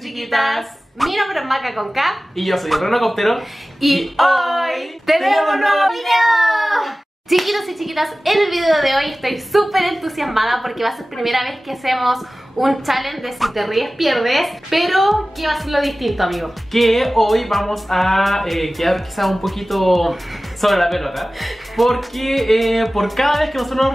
y chiquitas. Mi nombre es Maca con K. Y yo soy el Renocóptero. Y hoy tenemos un nuevo video. Chiquitos y chiquitas, en el video de hoy estoy súper entusiasmada porque va a ser primera vez que hacemos un challenge de si te ríes pierdes, pero ¿qué va a ser lo distinto, amigo? Que hoy vamos a eh, quedar quizás un poquito sobre la pelota, porque eh, por cada vez que nosotros nos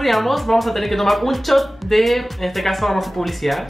riamos vamos a tener que tomar un shot de, en este caso vamos a publicidad.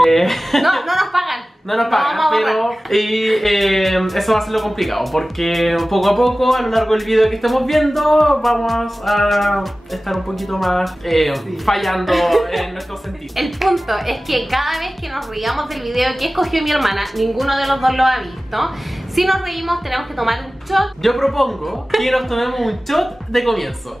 Eh, No, no nos pagan. No nos No pagan, a pero y, eh, eso va a ser lo complicado porque poco a poco, a lo largo del video que estemos viendo, vamos a estar un poquito más eh, fallando en nuestros sentidos. El punto es que cada vez que nos reíamos del video que escogió mi hermana, ninguno de los dos lo ha visto. Si nos reímos tenemos que tomar un shot. Yo propongo que nos tomemos un shot de comienzo.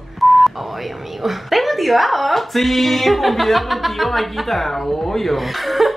Ay, amigo. ¿Estás motivado? Sí, un video contigo, Maquita, obvio.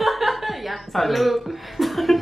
ya. Salud.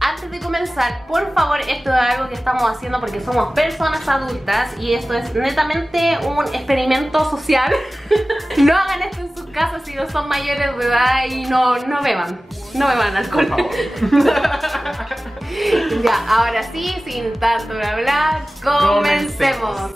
Antes de comenzar, por favor, esto es algo que estamos haciendo porque somos personas adultas y esto es netamente un experimento social. no hagan esto en sus casas si no son mayores de edad y no, no beban. No beban alcohol. Por favor. ya, ahora sí, sin tanto bla bla, comencemos.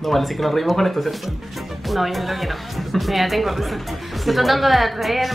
No vale, así que nos reímos con esto, ¿cierto? No, yo creo que no. Mira, tengo risa. Estoy tratando de atraer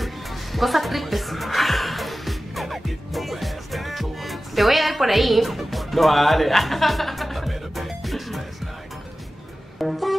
cosas tristes. Te voy a ver por ahí. No vale.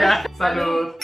Salud, Maca. Salud.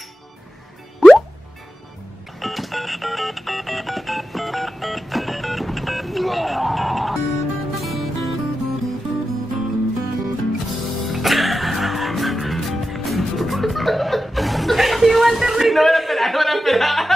Igual te reíste, No me la esperaba, no me la esperaba.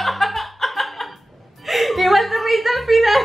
igual te reíste al final.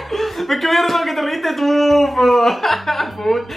Es que me acuerdo que te reíste tú.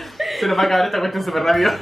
Se nos va a acabar esta cuestión súper rápido.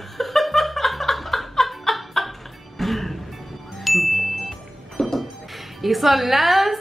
Y son las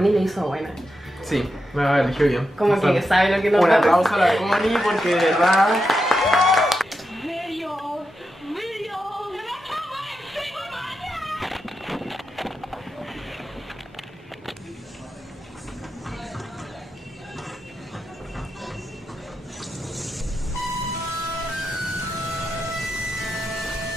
Connie lo hizo buena. Sí, me va a eligió bien. Como que sabe lo que nos Un aplauso a la Connie porque de verdad.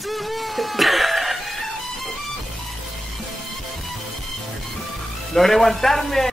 ¡Logré aguantarme!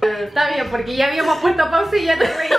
Está bien, porque ya habíamos puesto pausa y ya te reíste.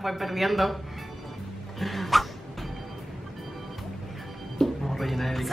Voy perdiendo. Vamos a rellenar el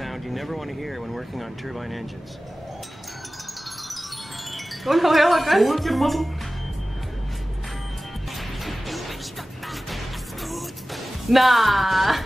sound you never want to hear when working on turbine engines. Oh no, hell, I got your. Nah.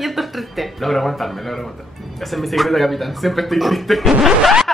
Pensamientos tristes. Logro aguantarme, logro aguantarme. Ese es mi secreto, capitán. Siempre estoy triste.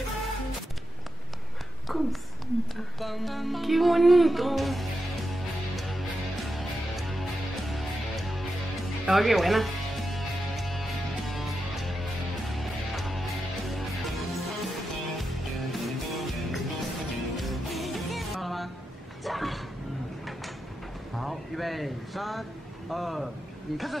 啊，你看看。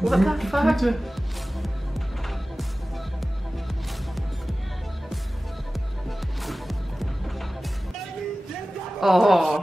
我再看，看看去。哦。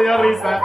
Dio risa.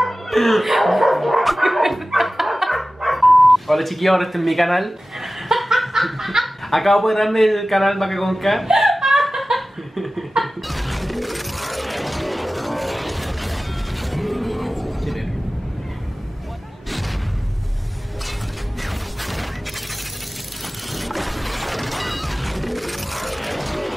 Hola chiquillos, ahora este es mi canal. Acabo de darme el canal Vaca con K.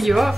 Y yo.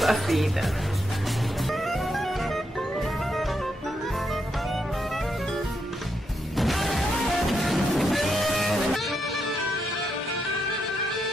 Pasita.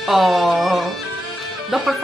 Oh. Dos por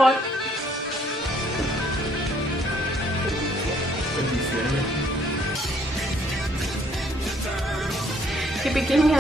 favor. Qué pequeña.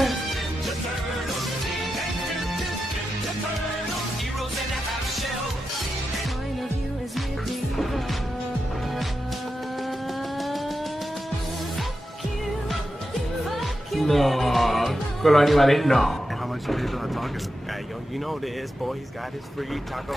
No, con los animales no. How much you people are talking? Hey, yo, you know this boy. He's got his free taco.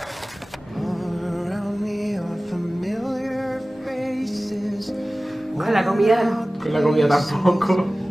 Around me are familiar faces. Con la comida no. Con la comida tampoco.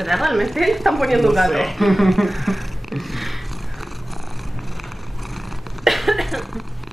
¿Será realmente le están poniendo un gato?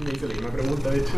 Me hizo la misma pregunta, de hecho.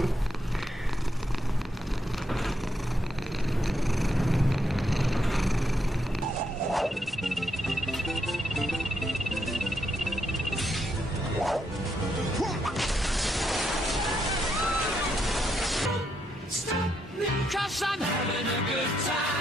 Cause I'm having a good time,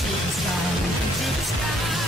To the sky, to the sky.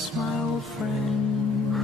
Darkness, my old friend.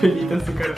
Peñita en su cara.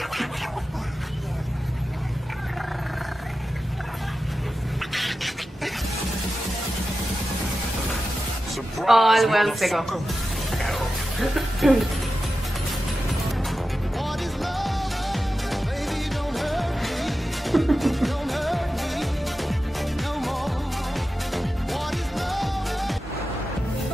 Oh, el weón seco.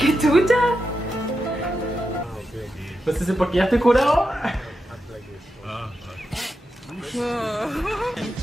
¿Qué chucha? No sé si porque ya estoy curado.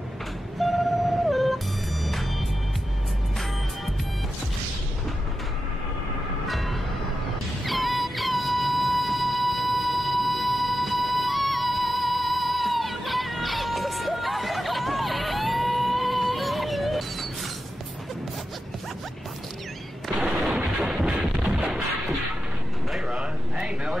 Hey, Billy.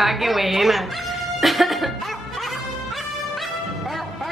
Ah, qué buena.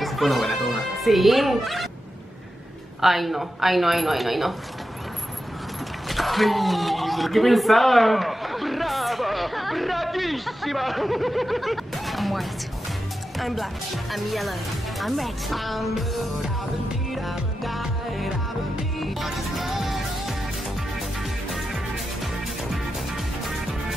Esa fue una buena toma. Sí. Ay, no. Ay, no, ay, no, ay, no, ay, no. Ay, ¿pero qué pensaba? I'm white. I'm black. I'm yellow. I'm red.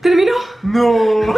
¿Terminó? No.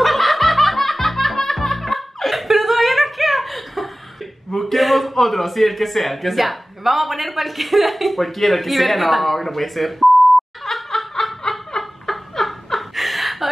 Pero todavía nos queda. Busquemos otro, sí, el que sea, el que sea. Ya, vamos a poner cualquiera. Cualquiera, el que Y sea, no, no puede ser.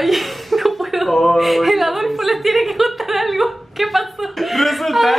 No puedo. El Adolfo les tiene que contar algo. ¿Qué pasó? Resulta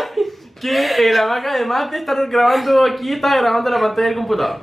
que eh, la vaca, además de estar grabando aquí, estaba grabando la pantalla del computador.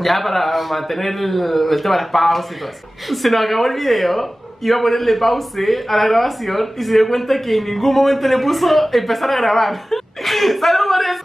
Ya para mantener el, el tema de las pausas y todo eso. Se nos acabó el video, iba a ponerle pause a la grabación y se dio cuenta que en ningún momento le puso empezar a grabar. ¡Salud por eso!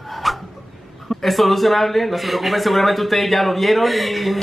Es solucionable, no se preocupen, seguramente ustedes ya lo vieron y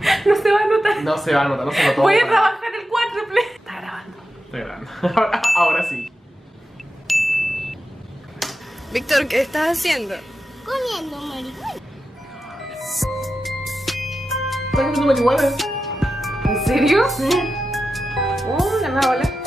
No se va a notar. no se va a notar, no se notó. Voy a trabajar el cuádruple. Está grabando. Está grabando. Ahora, ahora sí. Víctor, ¿qué estás haciendo? Comiendo marihuana. ¿Estás comiendo marihuana? ¿En serio? Sí. Oh, la nueva ola.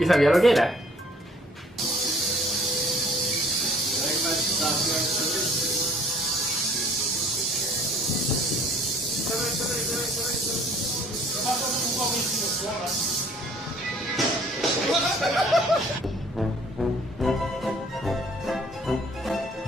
Y sabía lo que era.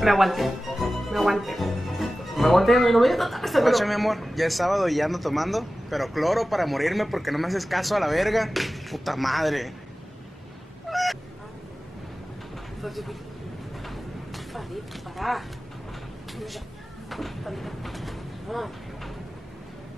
Me aguanté. Me aguanté. Me aguanté, me dio tanta risa, pero- Guacha, mi amor, ya es sábado y ya ando tomando, pero cloro para morirme porque no me haces caso a la verga. Puta madre. Falei pra parar. Eu já. Falei pra parar.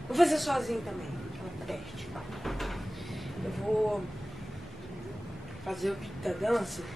Vou fazer sozinho também. É um teste. Eu vou fazer o da dança.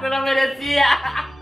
Se lo merecía. ¡Ayita!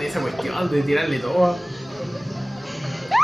Esa cuestión de tirarle todo.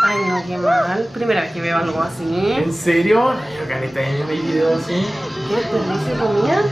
Ay, no, qué mal. Primera vez que veo algo así. ¿En serio? Yo caleta en mi video así. ¿Qué desperdicio de comida?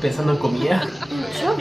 Pensando en comida. ¿Yo?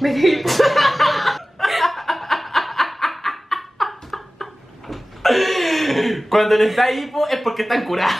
Me di Cuando le está hipo es porque están curadas.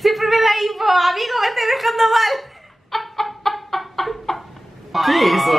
Siempre me da hipo, amigo, me estoy dejando mal. ¿Qué hizo?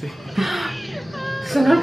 Sí. Sonó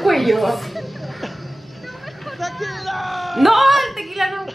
No, el tequila no.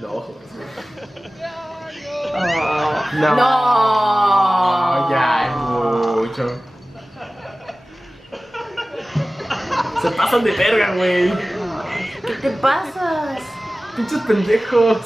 No. No. No. Ya es mucho. Se pasan de verga, güey. ¿Qué te pasas? Pinches pendejos.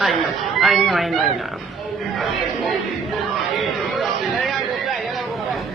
Ay, no. Ay, no, ay, no, ay, no.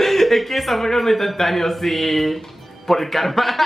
Instantáneo. Es que esa fue karma instantáneo, sí. Por el karma.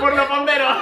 Por los bomberos.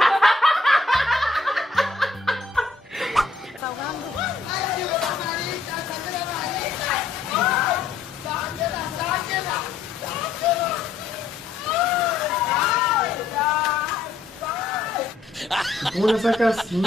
¿Cómo la sacas así?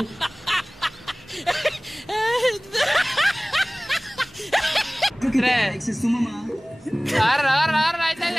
Agarra, agarra, agarra, ahí está.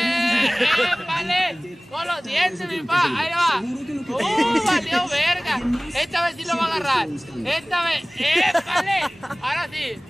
¡Épale! Con los dientes, mi pa, ahí va. ¡Uh, valió verga! Esta vez sí lo va a agarrar. Esta vez, ¡épale! Ahora sí.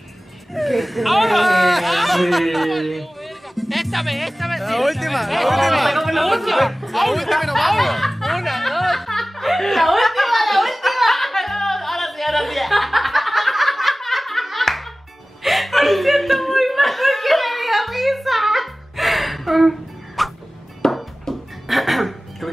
¡Ahora! ¡Ah! Sí. Valió verga. Esta vez, esta vez sí. La última, la última. vez. última. La última nos vamos. Una, dos. La última, la última. Ahora sí, ahora sí. Me siento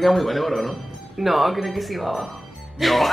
risa. Creo que queda muy bueno, ¿no? No, creo que sí va abajo. No.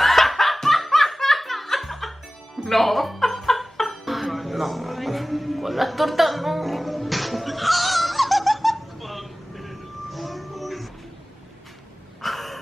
No. No. Con las tortas no.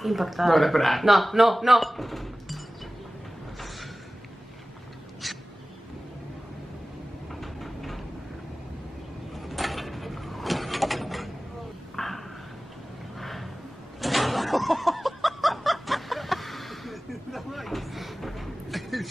Impactada. No, no, espera. No, no, no.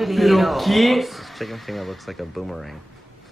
Pero peligro. qué. Chicken finger looks like a boomerang.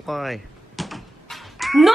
Fly. ¡No!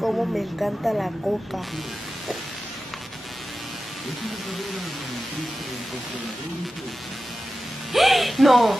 Cómo me encanta la coca. No.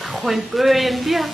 La juventud de hoy día.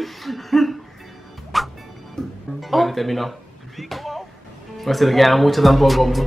Bueno, y terminó. No se te queda mucho tampoco. po.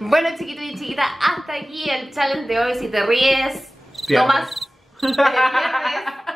Bueno, chiquito y chiquita, hasta aquí el challenge de hoy. Si te ríes, tomas.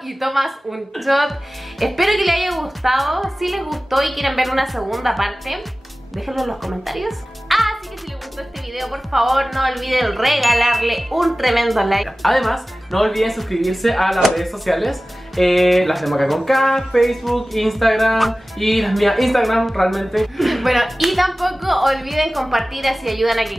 y tomas un shot. Espero que les haya gustado. Si les gustó y quieren ver una segunda parte, déjenlo en los comentarios. Así que si les gustó este video, por favor, no olviden regalarle un tremendo like. Además, no olviden suscribirse a las redes sociales. eh, las de Maca con K, Facebook, Instagram y las mías Instagram realmente. Bueno, y tampoco olviden compartir así ayudan a que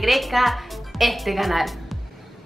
crezca este canal.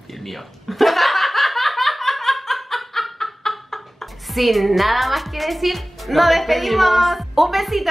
Y el mío. Sin nada más que decir, nos, Nos despedimos. despedimos. Un besito.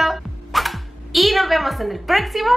Y nos vemos en el próximo.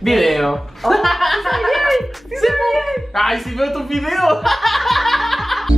Video. Oh, sí, sí, sí. ¡Ay, si veo tus videos!